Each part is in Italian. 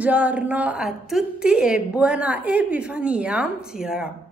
Buongiorno a tutti e buona Epifania. Sì, raga,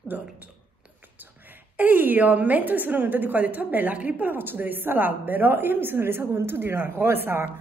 Giorgio. Giorgio. E io, mentre sono venuta di qua, ho detto, vabbè, la clip la faccio dove sta l'albero. Io mi sono resa conto di una cosa.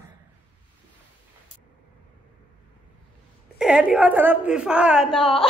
È arrivata la Befana.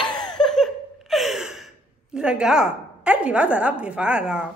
raga, è arrivata la Befana.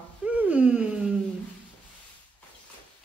Mm.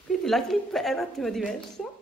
Quindi la clip è un attimo diversa.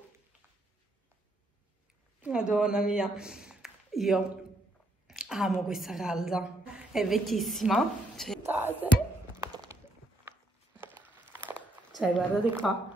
Madonna mia, io amo questa calza, è vecchissima, cioè, cioè guardate qua.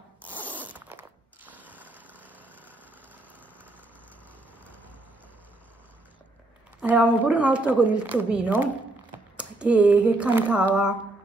Avevamo pure un altro con il topino che, che cantava.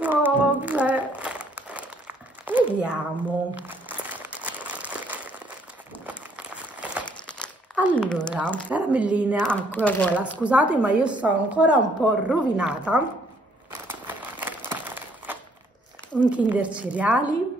No, vabbè. Vediamo. Allora, caramelline a Coca-Cola, scusate ma io sto ancora un po' rovinata. Un Kinder cereali.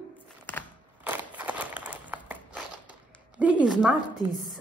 Degli Smarties.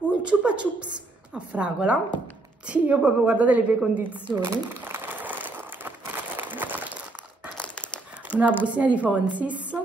Un Chupa Chups a fragola. Sì, io proprio guardate le mie condizioni. Una bustina di Fonsis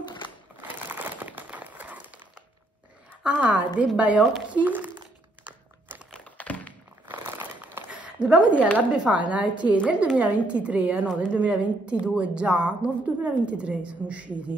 Ah, dei baiocchi. Dobbiamo dire alla Befana che nel 2023, eh, no, nel 2022 già, no, nel 2023 sono usciti,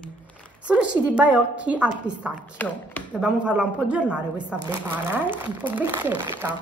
sono usciti i baiocchi al pistacchio. Dobbiamo farla un po' aggiornare questa Befana, eh? Un po' vecchietta.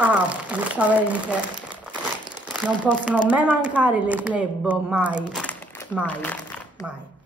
Ah, giustamente, non possono mai mancare le club, mai, mai, mai.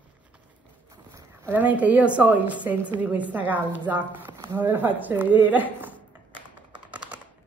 Ovviamente io so il senso di questa calza, non ve lo faccio vedere.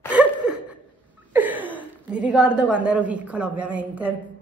Mi ricordo quando ero piccola ovviamente.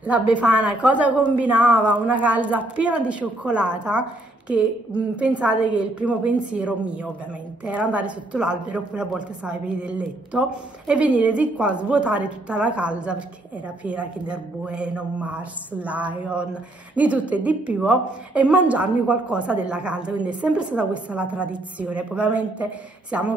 La Befana cosa combinava? Una calza piena di cioccolata che mh, mm, pensate che il primo pensiero mio ovviamente era andare sotto l'albero oppure a volte ai piedi del letto e venire di qua a svuotare tutta la calza perché era piena Kinder Bueno, Mars, Lion, di tutto e di più e mangiarmi qualcosa della calza, quindi è sempre stata questa la tradizione, Poi, ovviamente siamo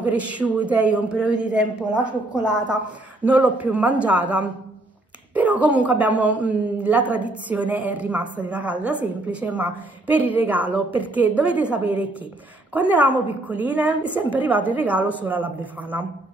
cresciute, io un periodo di tempo la cioccolata non l'ho più mangiata però comunque abbiamo mh, la tradizione è rimasta di una calda semplice ma per il regalo perché dovete sapere che quando eravamo piccoline è sempre arrivato il regalo solo alla Befana.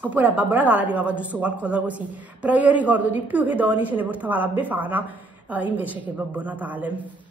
Oppure a Babbo Natale arrivava giusto qualcosa così però io ricordo di più che Doni ce le portava la Befana eh, invece che Babbo Natale.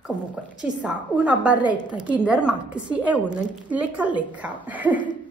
Comunque ci sta una barretta Kinder Maxi e un lecca lecca.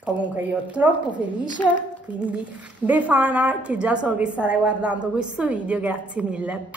Comunque io troppo felice quindi. Befana che già so che starai guardando questo video grazie mille.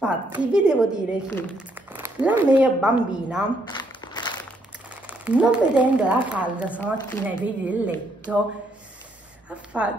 Infatti vi devo dire che la mia bambina non vedendo la calda stamattina ai piedi del letto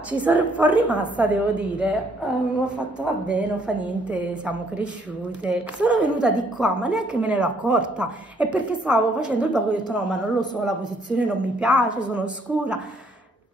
ci sono un po' rimasta devo dire. Um, ho fatto vabbè non fa niente siamo cresciute. Sono venuta di qua ma neanche me ne ero accorta. E perché stavo facendo il gioco ho detto no ma non lo so la posizione non mi piace sono scura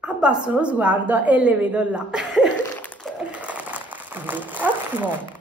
abbasso lo sguardo e le vedo là. Ottimo.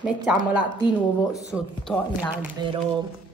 Mettiamola di nuovo sotto l'albero.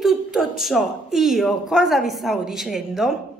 Tutto ciò, io cosa vi stavo dicendo?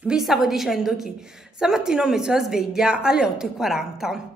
Vi stavo dicendo che stamattina ho messo la sveglia alle 8.40.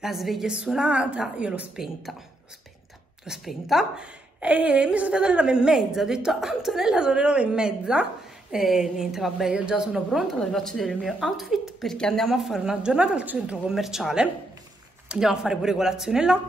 La sveglia è suonata, io l'ho spenta, l'ho spenta, l'ho spenta e mi sono svegliata alle 9 e mezza, ho detto Antonella sono le 9 e mezza. E niente vabbè io già sono pronta, vi faccio vedere il mio outfit perché andiamo a fare una giornata al centro commerciale. Andiamo a fare pure colazione là,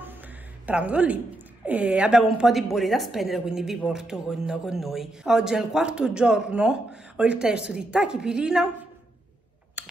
pranzo lì. E abbiamo un po' di buoni da spendere quindi vi porto con, con noi. Oggi è il quarto giorno ho il terzo di tachipirina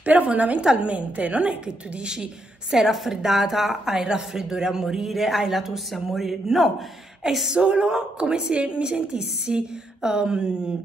però fondamentalmente non è che tu dici sei raffreddata, hai il raffreddore a morire, hai la tosse a morire, no, è solo come se mi sentissi um,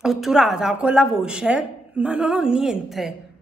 otturata con la voce, ma non ho niente.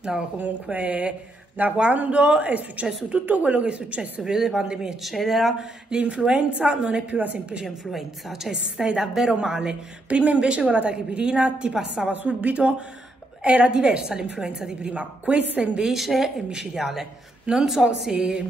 No, comunque da quando è successo tutto quello che è successo, periodo di pandemia eccetera, l'influenza non è più una semplice influenza, cioè stai davvero male. Prima invece con la tachipirina ti passava subito era diversa l'influenza di prima, questa invece è micidiale. Non so se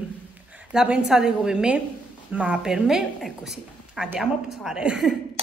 la pensate come me, ma per me è così. Andiamo a posare.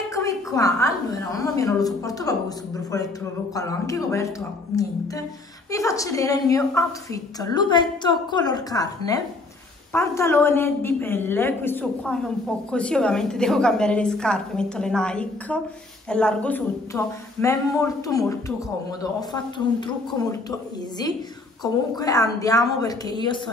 Eccomi qua, allora mamma mia non lo sopporto proprio questo brufoletto proprio qua, l'ho anche coperto ma niente Vi faccio vedere il mio outfit, lupetto color carne Pantalone di pelle, questo qua è un po' così, ovviamente devo cambiare le scarpe, metto le Nike, è largo sotto, ma è molto molto comodo, ho fatto un trucco molto easy, comunque andiamo perché io sto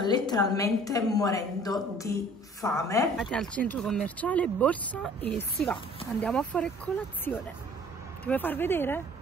letteralmente morendo di fame. Andate al centro commerciale, borsa e si va, andiamo a fare colazione. Ti vuoi far vedere?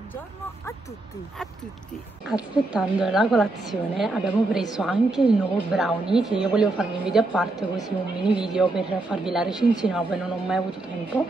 Buongiorno a tutti. A tutti. Aspettando la colazione abbiamo preso anche il nuovo brownie che io volevo farvi un video a parte così un mini video per farvi la recensione ma poi non ho mai avuto tempo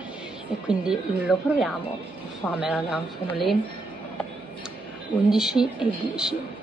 e quindi lo proviamo. Ho fame raga, sono le 11 e 10.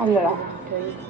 Allora,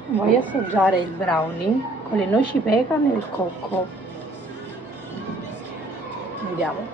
voglio assaggiare il brownie con le noci pecan e il cocco? Vediamo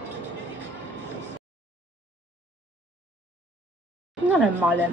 non è male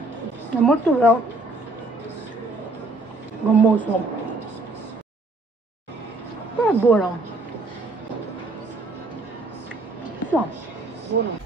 è molto però gommoso. Però è buono. Buono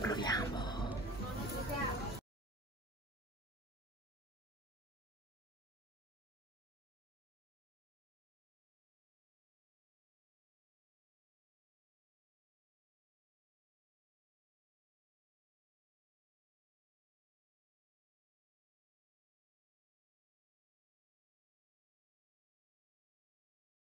proviamo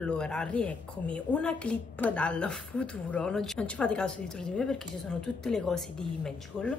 Allora, rieccomi, una clip dal futuro, non ci, non ci, fate caso dietro di me perché ci sono tutte le cose di Magical.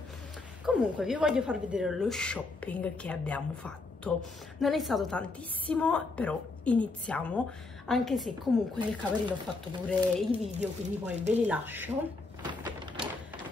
Comunque vi voglio far vedere lo shopping che abbiamo fatto. Non è stato tantissimo, però iniziamo, anche se comunque nel camerino ho fatto pure i video, quindi poi ve li lascio.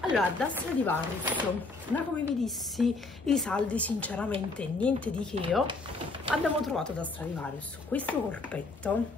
Allora, da Stradivarius, ma come vi dissi, i saldi sinceramente niente di che io, abbiamo trovato da Stradivarius questo corpetto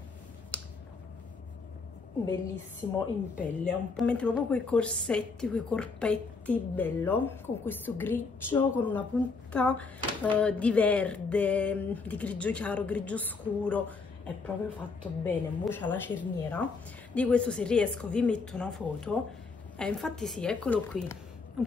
bellissimo in pelle po' proprio quei corsetti quei corpetti bello con questo grigio con una punta uh, di verde di grigio chiaro grigio scuro è proprio fatto bene c'ha la cerniera. Di questo se riesco vi metto una foto. Eh, infatti sì eccolo qui.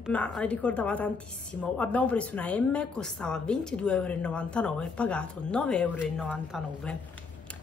Ma ricordava tantissimo. Abbiamo preso una M costava 22,99 euro pagato 9,99 euro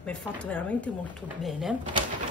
mi è fatto veramente molto bene.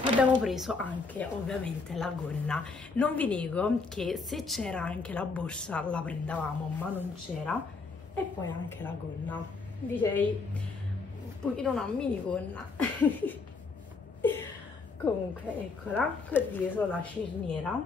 Abbiamo preso anche ovviamente la gonna. Non vi nego che se c'era anche la borsa la prendevamo ma non c'era. E poi anche la gonna. Direi un pochino una mini gonna. Comunque eccola. Qui dietro la cerniera.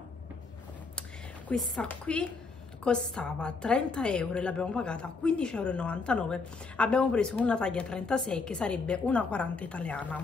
Questa qui costava 30 euro e l'abbiamo pagata 15,99 euro abbiamo preso una taglia 36 che sarebbe una 40 italiana.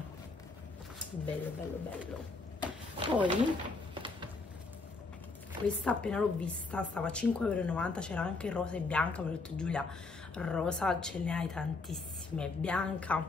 Bello bello bello. Poi questa appena l'ho vista stava a 5,90 euro c'era anche rosa e bianca ho detto Giulia rosa ce ne hai tantissime bianca.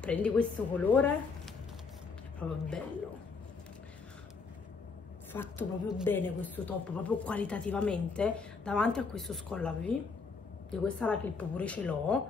Prendi questo colore è proprio bello fatto proprio bene questo top, proprio qualitativamente, davanti a questo scollavi, di questa la clip pure ce l'ho,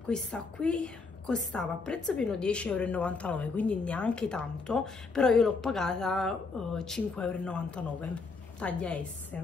questa qui costava a prezzo pieno 10,99 euro, quindi neanche tanto, però io l'ho pagata uh, 5,99 euro, taglia S,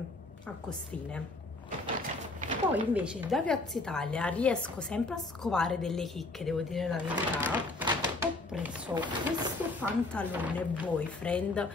a costine. Poi invece da Piazza Italia riesco sempre a scovare delle chicche, devo dire la verità. Ho preso questo pantalone boyfriend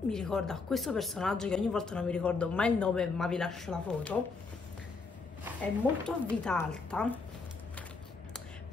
mi ricorda questo personaggio che ogni volta non mi ricordo mai il nome ma vi lascio la foto. È molto a vita alta.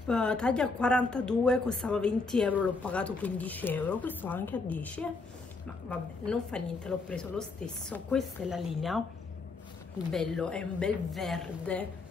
Uh, taglia 42 costava 20 euro l'ho pagato 15 euro questo anche a 10 eh? ma vabbè non fa niente l'ho preso lo stesso. Questa è la linea. Bello è un bel verde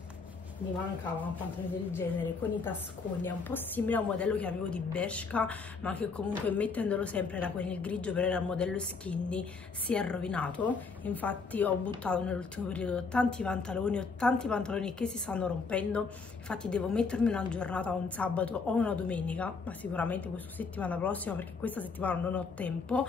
mi mancava un pantalone del genere con i tasconi è un po' simile al modello che avevo di Bershka ma che comunque mettendolo sempre era con il grigio però era il modello skinny si è rovinato. Infatti ho buttato nell'ultimo periodo tanti pantaloni ho tanti pantaloni che si stanno rompendo. Infatti devo mettermi una giornata un sabato o una domenica ma sicuramente questa settimana prossima perché questa settimana non ho tempo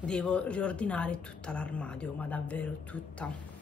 devo riordinare tutta l'armadio ma davvero tutta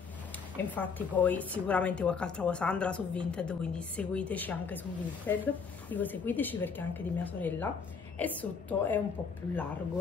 infatti poi sicuramente qualche altra cosa andrà su Vinted quindi seguiteci anche su Vinted. Dico seguiteci perché è anche di mia sorella e sotto è un po' più largo.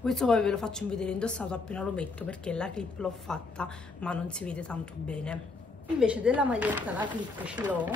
Questo poi ve lo faccio vedere indossato appena lo metto perché la clip l'ho fatta ma non si vede tanto bene. Invece della maglietta la clip ce l'ho.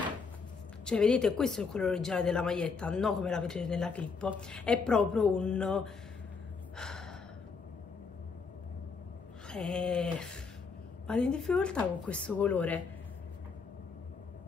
Cioè vedete questo è il colore originale della maglietta non come la vedete nella clip. È proprio un eh vado in difficoltà con questo colore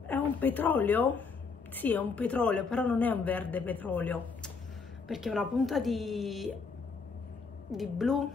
è un petrolio? sì è un petrolio però non è un verde petrolio perché è una punta di di blu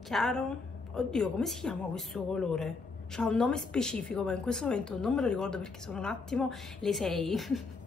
chiaro oddio come si chiama questo colore? c'ha un nome specifico ma in questo momento non me lo ricordo perché sono un attimo le 6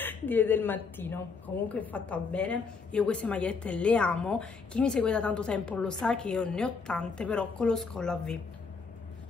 dire del mattino. Comunque fatta bene. Io queste magliette le amo. Chi mi segue da tanto tempo lo sa che io ne ho tante però con lo scollo a V.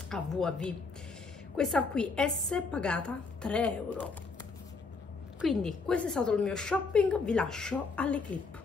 A V a V. Questa qui S pagata 3 euro. Quindi questo è stato il mio shopping. Vi lascio alle clip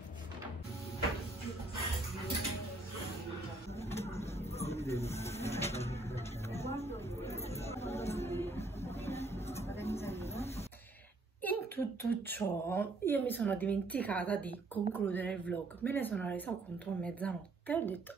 tutto ciò io mi sono dimenticata di concludere il vlog. Me ne sono resa conto a mezzanotte ho detto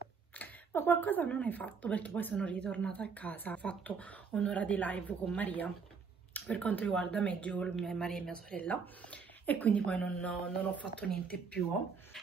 ma qualcosa non hai fatto? Perché poi sono ritornata a casa ho fatto un'ora di live con Maria per quanto riguarda me, Gio, Maria e mia sorella e quindi poi non, non ho fatto niente più.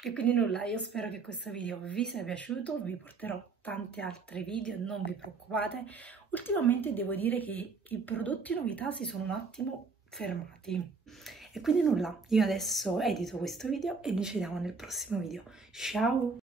E quindi nulla io spero che questo video vi sia piaciuto vi porterò tanti altri video non vi preoccupate. Ultimamente devo dire che i prodotti novità si sono un attimo fermati e quindi nulla io adesso edito questo video e noi ci vediamo nel prossimo video. Ciao